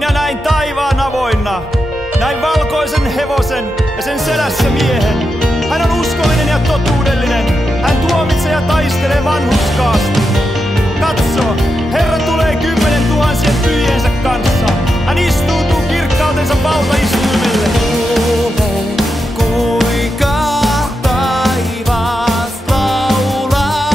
Minä näin taivaan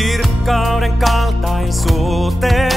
kirkkauden kaltaisuuteen.